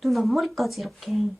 눈 앞머리까지 이렇게.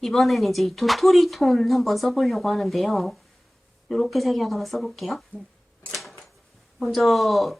이번에는 이제 이 도토리 톤 한번 써보려고 하는데요. 이렇게 색이 하나만 써볼게요. 먼저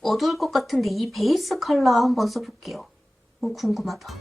어두울 것 같은데 이 베이스 컬러 한번 써볼게요. 오, 궁금하다.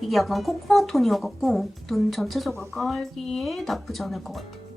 이게 약간 코코아 톤이어갖고 눈 전체적으로 깔기에 나쁘지 않을 것 같아요.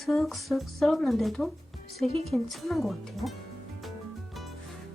슥슥 쓸었는데도 색이 괜찮은 것 같아요.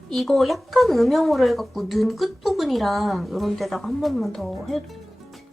이거 약간 음영으로 해갖고 눈 끝부분이랑 이런 데다가 한 번만 더 해도 될 것 같아요.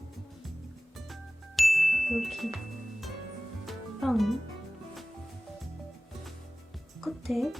이렇게 랑 끝에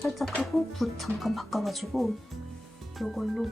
살짝 하고 붓 잠깐 바꿔가지고 이걸로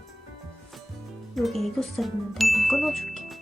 여기 애교살 있는데 한번 끊어줄게요.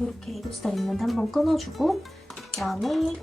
이렇게 애교살 있는데 한번 끊어주고 그다음에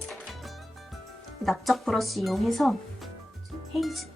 납작 브러쉬 이용해서 헤이즈.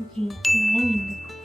여기 라인 있는 부분.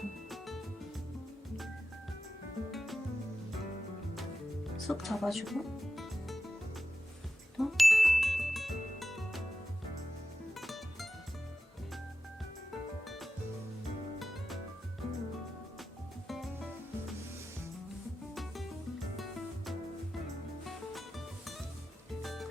쑥 잡아주고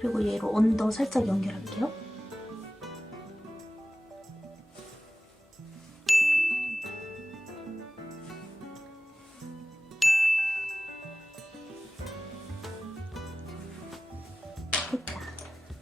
그리고 얘로 언더 살짝 연결할게요.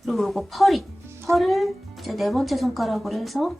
그리고 이거 펄이 펄을 이제 네 번째 손가락으로 해서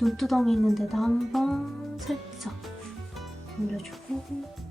눈두덩이 있는 데다 한번 살짝 올려주고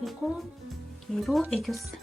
그리고 얘로 애교살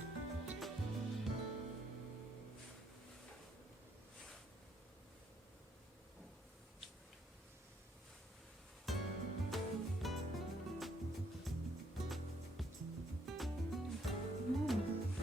음.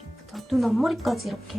예쁘다. 눈 앞머리까지 이렇게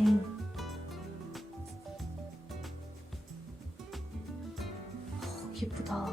어, 예쁘다.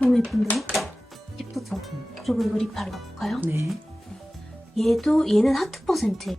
너무 예쁜데요? 예쁘죠? 그리고 이거 립 발라볼까요? 네. 얘도 얘는 하트 퍼센트.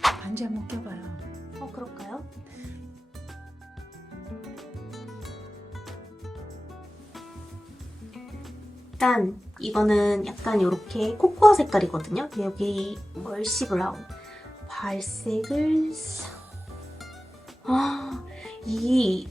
반지 한번 껴봐요. 어 그럴까요? 일단 이거는 약간 이렇게 코코아 색깔이거든요. 여기 멀시 브라운 발색을 싹. 아, 이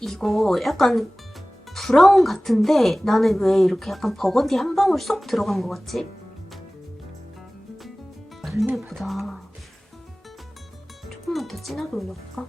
이거 약간 브라운 같은데 나는 왜 이렇게 약간 버건디 한 방울 쏙 들어간 것 같지? 예쁘다. 조금만 더 진하게 올려볼까?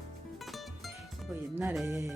이거 옛날에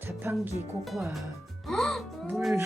자판기 코코아 물,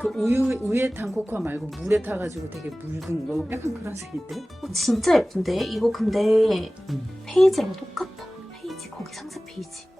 그 우유 우유에 탄 코코아 말고 물에 타가지고 되게 묽은 거 약간 그런 색인데. 어, 진짜 예쁜데? 이거 근데 음. 페이지랑 똑같아. 페이지 거기 상세 페이지.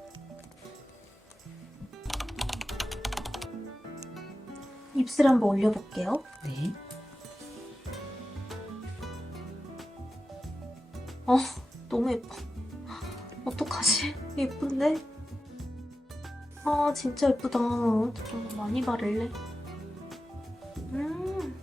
입술 한번 올려볼게요. 네. 너무 예뻐. 어떡하지? 예쁜데? 아 진짜 예쁘다. 좀 많이 바를래? 음.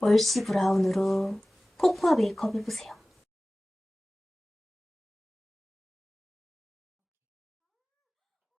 멀시 브라운으로 코코아 메이크업 해보세요.